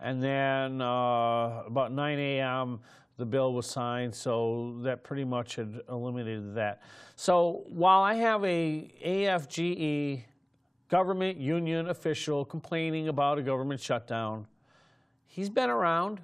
And then uh, about 9 a.m., the bill was signed, so that pretty much had eliminated that. So while I have a AFGE government union official complaining about a government shutdown, he's been around,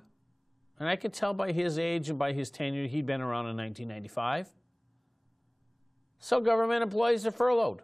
and I can tell by his age and by his tenure he'd been around in 1995. So government employees are furloughed.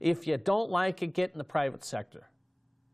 If you don't like it, get in the private sector.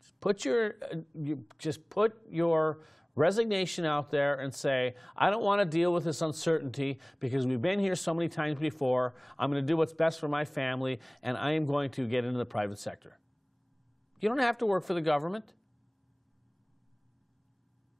Just put your, uh, you just put your resignation out there and say, I don't want to deal with this uncertainty because we've been here so many times before. I'm going to do what's best for my family, and I am going to get into the private sector. You don't have to work for the government.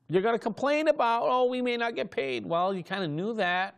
You're going to complain about, oh, we may not get paid. Well, you kind of knew that.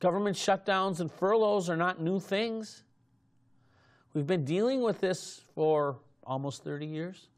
Government shutdowns and furloughs are not new things. We've been dealing with this for almost 30 years.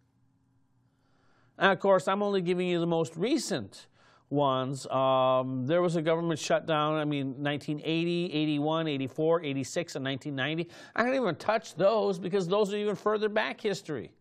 And of course, I'm only giving you the most recent ones. Um, there was a government shutdown, I mean, 1980, 81, 84, 86, and 1990. I don't even touch those because those are even further back history.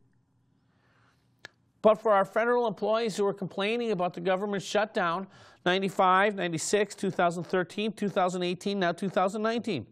But for our federal employees who are complaining about the government shutdown, 95, 96, 2013, 2018, now 2019.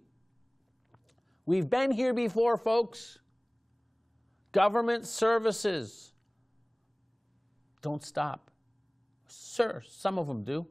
We've been here before, folks. Government services don't stop. Sir, some of them do.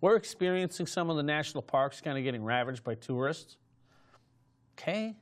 We're experiencing some of the national parks kind of getting ravaged by tourists. Okay.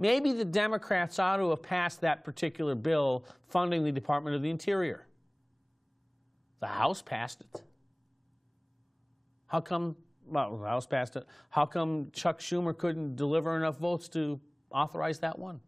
Maybe the Democrats ought to have passed that particular bill funding the Department of the Interior. The House passed it. How come, well, the House passed it. How come Chuck Schumer couldn't deliver enough votes to authorize that one?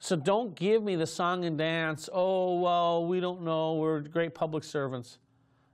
So don't give me the song and dance, oh, well, we don't know, we're great public servants.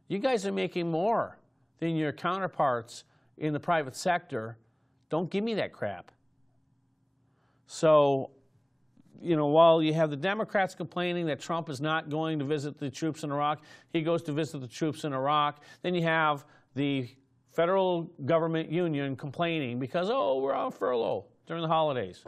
You guys are making more than your counterparts in the private sector. Don't give me that crap. So, you know, while you have the Democrats complaining that Trump is not going to visit the troops in Iraq, he goes to visit the troops in Iraq. Then you have the federal government union complaining because, oh, we're on furlough during the holidays.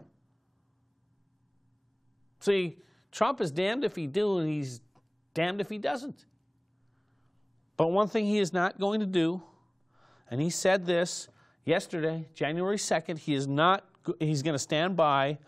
See, Trump is damned if he do and he's damned if he doesn't. But one thing he is not going to do, and he said this yesterday, January 2nd, he is not he's going to stand by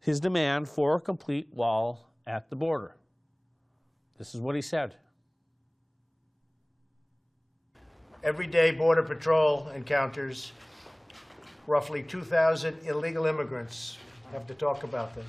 his demand for a complete wall at the border. This is what he said. Every day, Border Patrol encounters roughly 2,000 illegal immigrants. have to talk about this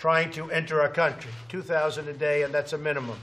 trying to enter our country. 2,000 a day, and that's a minimum.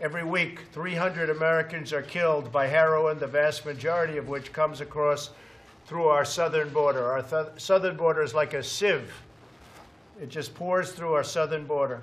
Every week, 300 Americans are killed by heroin, the vast majority of which comes across through our southern border. Our th- southern border is like a sieve, it just pours through our southern border.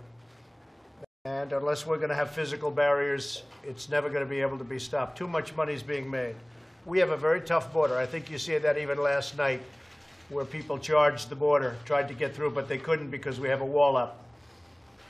And unless we're going to have physical barriers, it's never going to be able to be stopped. Too much money is being made. We have a very tough border. I think you see that even last night, where people charged the border, tried to get through, but they couldn't because we have a wall up.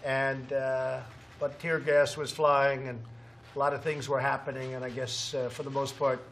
And uh, but tear gas was flying, and a lot of things were happening. And I guess uh, for the most part,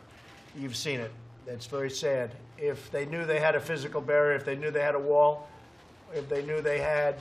you've seen it. It's very sad. If they knew they had a physical barrier, if they knew they had a wall, if they knew they had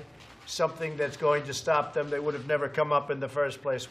something that's going to stop them, they would have never come up in the first place.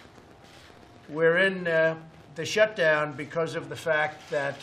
We're in uh, the shutdown because of the fact that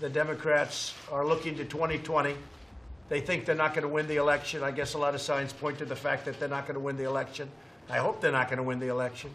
the Democrats are looking to 2020. They think they're not going to win the election. I guess a lot of signs point to the fact that they're not going to win the election. I hope they're not going to win the election.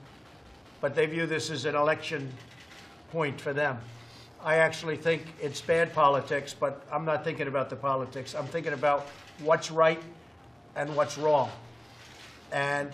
But they view this as an election point for them. I actually think it's bad politics, but I'm not thinking about the politics. I'm thinking about what's right and what's wrong. And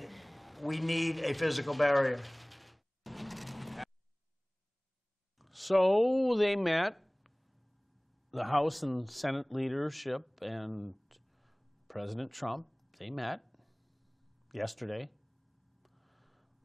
we need a physical barrier. So they met, the House and Senate leadership and President Trump, they met yesterday.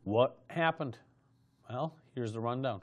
What happened? Well, here's the rundown.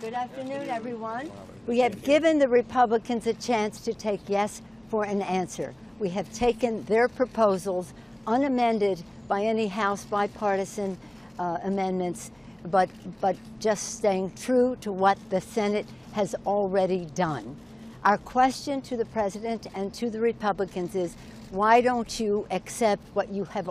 Good afternoon, everyone. We have given the Republicans a chance to take yes for an answer. We have taken their proposals unamended by any House bipartisan uh, amendments, but, but just staying true to what the Senate has already done. Our question to the President and to the Republicans is why don't you accept what you have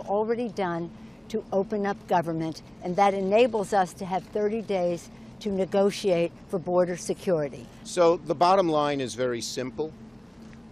already done to open up government? And that enables us to have 30 days to negotiate for border security. So the bottom line is very simple.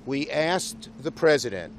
We asked the president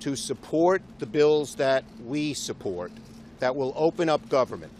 to support the bills that we support that will open up government.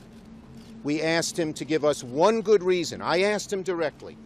We asked him to give us one good reason. I asked him directly.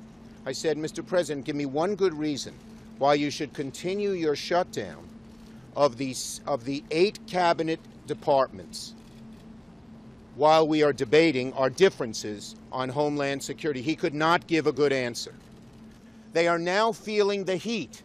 I said, Mr. President, give me one good reason why you should continue your shutdown of the, of the eight cabinet departments while we are debating our differences on Homeland Security. He could not give a good answer. They are now feeling the heat.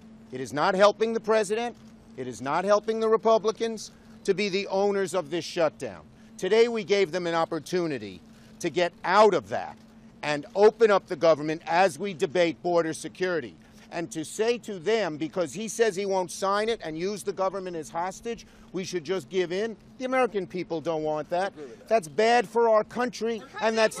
It is not helping the president, it is not helping the Republicans to be the owners of this shutdown. Today we gave them an opportunity to get out of that and open up the government as we debate border security. And to say to them, because he says he won't sign it and use the government as hostage, we should just give in. The American people don't want that. That's bad for our country, and that's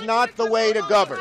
not the way to govern.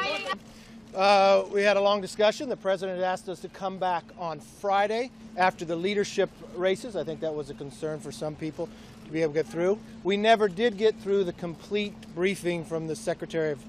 Uh, we had a long discussion. The president asked us to come back on Friday after the leadership races. I think that was a concern for some people to be able to get through. We never did get through the complete briefing from the Secretary of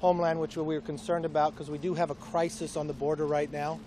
Homeland, which we were concerned about because we do have a crisis on the border right now.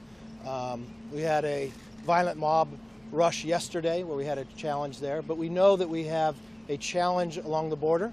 Um, we had a violent mob rush yesterday where we had a challenge there, but we know that we have a challenge along the border.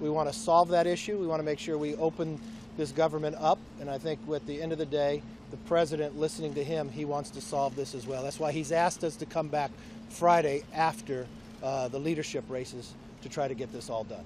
We want to solve that issue. We want to make sure we open this government up, and I think at the end of the day, the president, listening to him, he wants to solve this as well. That's why he's asked us to come back Friday after uh, the leadership races to try to get this all done.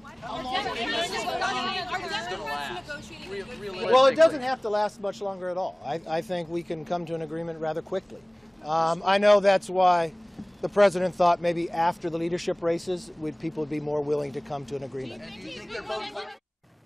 Well, it doesn't have to last much longer at all. I, I think we can come to an agreement rather quickly. Um, I know that's why the president thought maybe after the leadership races, would people would be more willing to come to an agreement.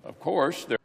Of course, there.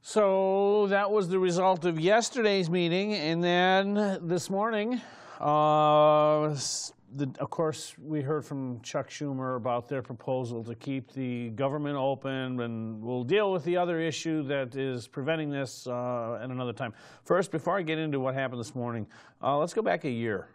So that was the result of yesterday's meeting, and then this morning, uh, the, of course, we heard from Chuck Schumer about their proposal to keep the government open, and we'll deal with the other issue that is preventing this uh, at another time. First, before I get into what happened this morning, uh, let's go back a year.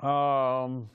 Um,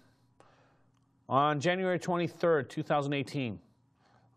on January 23rd, 2018,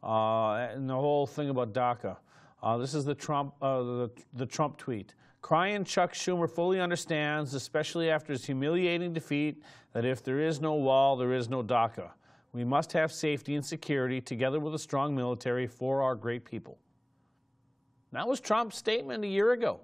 uh, and the whole thing about DACA. Uh, this is the Trump, uh, the, the Trump tweet. Crying Chuck Schumer fully understands, especially after his humiliating defeat, that if there is no wall, there is no DACA. We must have safety and security together with a strong military for our great people. That was Trump's statement a year ago.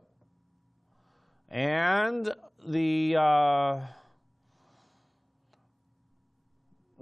And the, uh,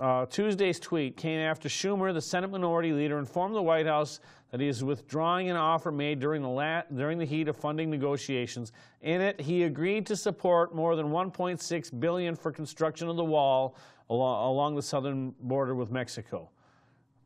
uh, Tuesday's tweet came after Schumer, the Senate Minority Leader, informed the White House that he is withdrawing an offer made during the, during the heat of funding negotiations. In it, he agreed to support more than 1.6 billion for construction of the wall along, along the southern border with Mexico.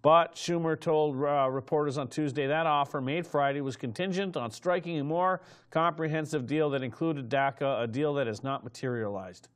But Schumer told uh, reporters on Tuesday that offer made Friday was contingent on striking a more comprehensive deal that included DACA, a deal that has not materialized.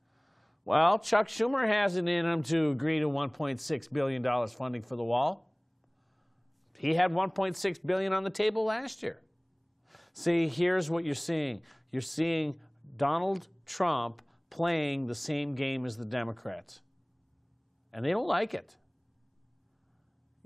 Well, Chuck Schumer has it in him to agree to $1.6 billion funding for the wall. He had 1.6 billion on the table last year. See, here's what you're seeing. You're seeing Donald Trump playing the same game as the Democrats. And they don't like it.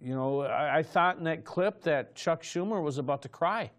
You know, I, I thought in that clip that Chuck Schumer was about to cry.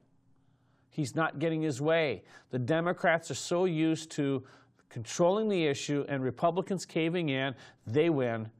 He's not getting his way. The Democrats are so used to controlling the issue and Republicans caving in, they win.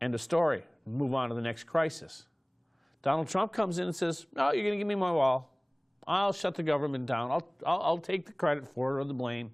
End of story. Move on to the next crisis. Donald Trump comes in and says, No, you're going to give me my wall. I'll shut the government down. I'll, I'll, I'll take the credit for it or the blame.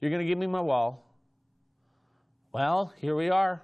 You're going to give me my wall. Well, here we are,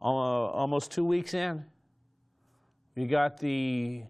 almost two weeks in. We got the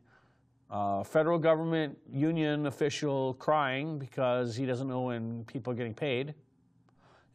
uh, federal government union official crying because he doesn't know when people are getting paid.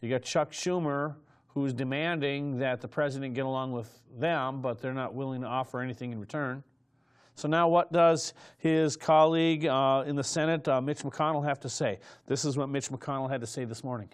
You got Chuck Schumer who's demanding that the president get along with them, but they're not willing to offer anything in return. So now what does his colleague uh, in the Senate, uh, Mitch McConnell, have to say? This is what Mitch McConnell had to say this morning.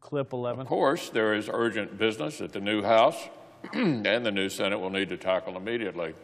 Clip 11. Of course, there is urgent business at the new House and the new Senate will need to tackle immediately.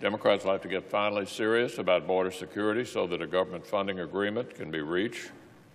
Democrats will have to get finally serious about border security so that a government funding agreement can be reached,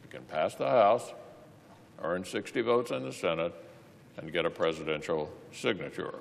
can pass the House, earn 60 votes in the Senate, and get a presidential signature.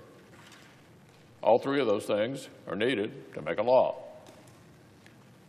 All three of those things are needed to make a law.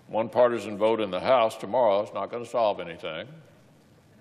One partisan vote in the House tomorrow is not going to solve anything.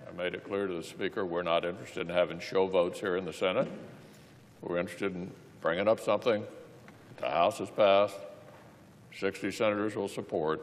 I made it clear to the Speaker we're not interested in having show votes here in the Senate. We're interested in bringing up something the House has passed, 60 senators will support,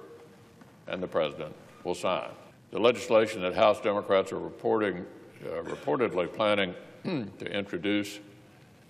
and the President will sign. The legislation that House Democrats are reporting, uh, reportedly planning to introduce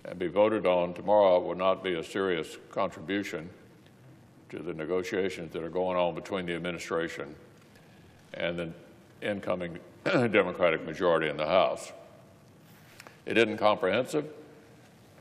and be voted on tomorrow will not be a serious contribution to the negotiations that are going on between the administration and the incoming Democratic majority in the House. It isn't comprehensive.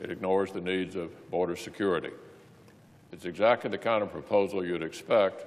It ignores the needs of border security. It's exactly the kind of proposal you'd expect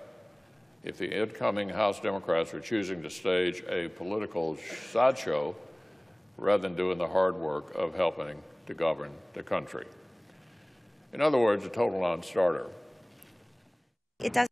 if the incoming House Democrats were choosing to stage a political sideshow rather than doing the hard work of helping to govern the country. In other words, a total non-starter. It does.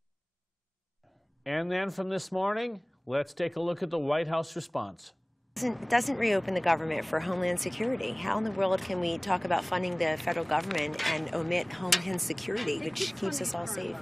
And then from this morning, let's take a look at the White House response doesn't, doesn't reopen the government for Homeland Security. How in the world can we talk about funding the federal government and omit Homeland Security, which keeps us all safe?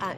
Uh,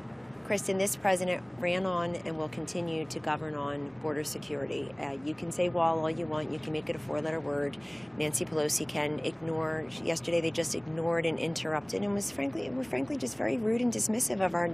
Kristen, this president ran on and will continue to govern on border security. Uh, you can say wall all you want, you can make it a four letter word. Nancy Pelosi can ignore. Yesterday, they just ignored and interrupted and was frankly, were frankly just very rude and dismissive of our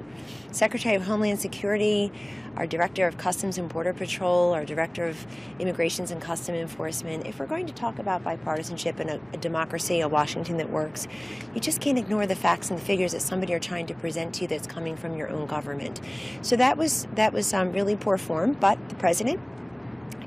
Secretary of Homeland Security, our Director of Customs and Border Patrol, our Director of Immigrations and Custom Enforcement. If we're going to talk about bipartisanship and a, a democracy, a Washington that works, you just can't ignore the facts and the figures that somebody are trying to present to you that's coming from your own government government. So that was that was um, really poor form. But the president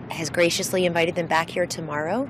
has graciously invited them back here tomorrow,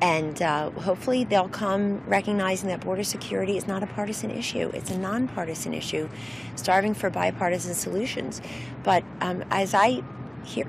and uh, hopefully they'll come recognizing that border security is not a partisan issue; it's a nonpartisan issue, striving for bipartisan solutions. But um, as I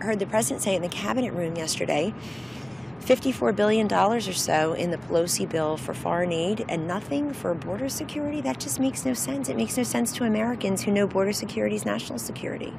heard the president say in the cabinet room yesterday. $54 billion or so in the Pelosi bill for foreign aid and nothing for border security, that just makes no sense. It makes no sense to Americans who know border security is national security.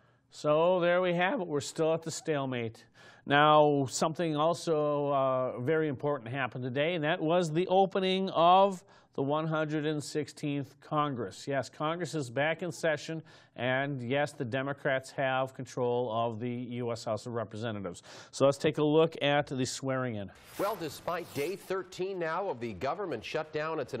So there we have it. We're still at the stalemate. Now, something also uh, very important happened today, and that was the opening of the 116th Congress. Yes, Congress is back in session, and yes, the Democrats have control of the U.S. House of Representatives. So let's take a look at the swearing in. Well, despite day 13 now of the government shutdown, it's an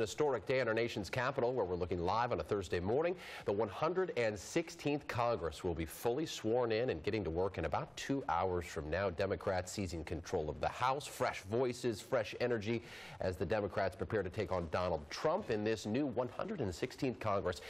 historic day in our nation's capital where we're looking live on a Thursday morning. The 116th Congress will be fully sworn in and getting to work in about two hours from now. Democrats seizing control of the House, fresh voices, fresh energy as the Democrats prepare to take on Donald Trump in this new 116th Congress.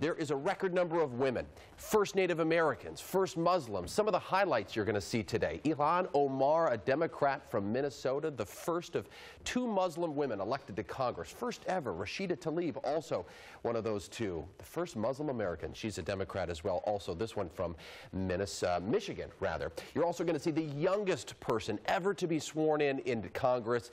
There is a record number of women, first Native Americans, first Muslims. Some of the highlights you're going to see today. Ilhan Omar, a Democrat from Minnesota, the first of two Muslim women elected to Congress. First ever. Rashida Tlaib, also one of those two. The first Muslim American. She's a Democrat as well. Also, this one from Minnesota, Michigan, rather. You're also going to see the youngest person ever to be sworn in into Congress,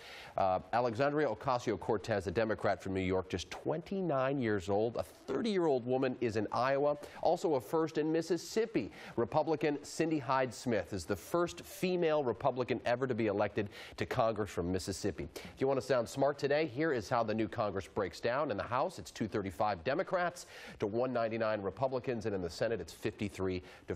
uh, Alexandria Ocasio-Cortez, a Democrat from New York, just 29 years old, a 30-year-old woman woman is in Iowa. Also a first in Mississippi. Republican Cindy Hyde Smith is the first female Republican ever to be elected to Congress from Mississippi. If you want to sound smart today, here is how the new Congress breaks down. In the House, it's 235 Democrats to 199 Republicans, and in the Senate, it's 53 to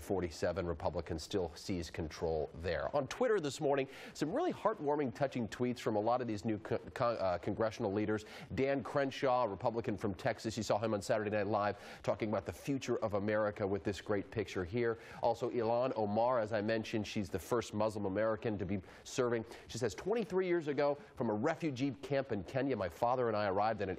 47 Republicans still seize control there. On Twitter this morning, some really heartwarming, touching tweets from a lot of these new co uh, congressional leaders. Dan Crenshaw, Republican from Texas, you saw him on Saturday Night Live, talking about the future of America with this great picture here. Also, Ilhan Omar, as I mentioned, she's the first Muslim American to be serving. She says, 23 years ago, from a refugee camp in Kenya, my father and I arrived at an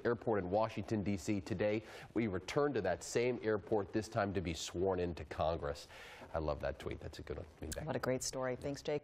airport in Washington, D.C. Today, we return to that same airport, this time to be sworn into Congress. I love that tweet. That's a good one. What a great story. Thanks, Jake.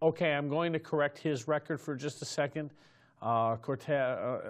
Okay, I'm going to correct his record for just a second. Uh, Cortez, uh,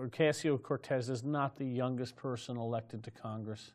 Ocasio-Cortez is not the youngest person elected to Congress.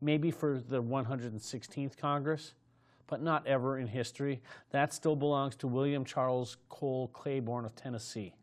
Maybe for the 116th Congress, but not ever in history. That still belongs to William Charles Cole Claiborne of Tennessee.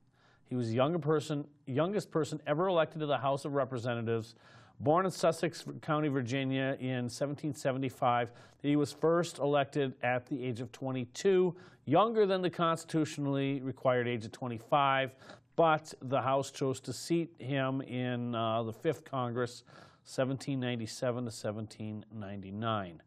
He was the younger person, youngest person ever elected to the House of Representatives. Born in Sussex County, Virginia in 1775, he was first elected at the age of 22, younger than the constitutionally required age of 25, but the House chose to seat him in uh, the Fifth Congress, 1797 to 1799.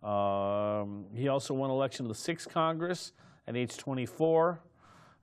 Um, he also won election to the Sixth Congress at age 24.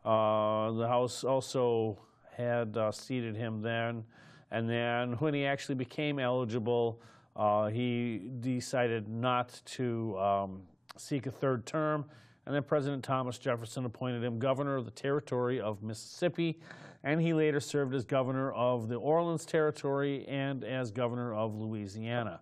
Uh, the House also had uh, seated him then. And then when he actually became eligible, uh, he decided not to um, seek a third term and then President Thomas Jefferson appointed him governor of the territory of Mississippi, and he later served as governor of the Orleans Territory and as governor of Louisiana.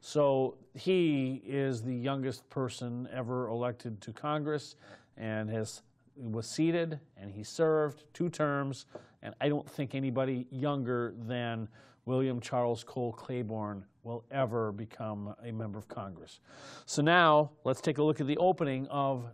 So he is the youngest person ever elected to Congress and has was seated and he served two terms and I don't think anybody younger than William Charles Cole Claiborne will ever become a member of Congress. So now let's take a look at the opening of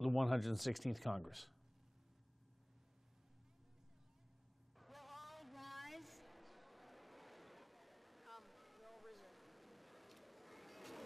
the 116th Congress.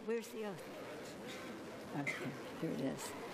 Where's the oath? Okay, here it is.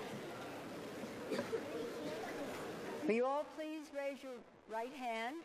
Will you all please raise your right hand?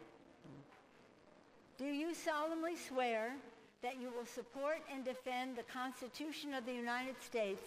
Do you solemnly swear that you will support and defend the Constitution of the United States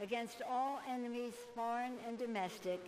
against all enemies, foreign and domestic,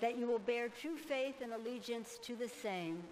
that you will bear true faith and allegiance to the same,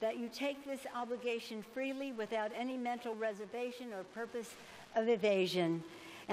that you take this obligation freely without any mental reservation or purpose of evasion,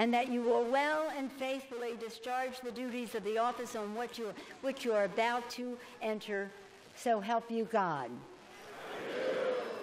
and that you will well and faithfully discharge the duties of the office on which you, which you are about to enter. So help you God.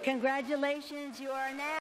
Congratulations, you are now.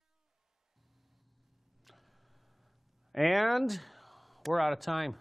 And we're out of time.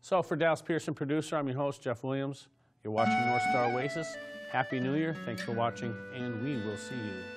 So for Dallas Pearson, producer, I'm your host, Jeff Williams. You're watching North Star Oasis. Happy New Year. Thanks for watching, and we will see you.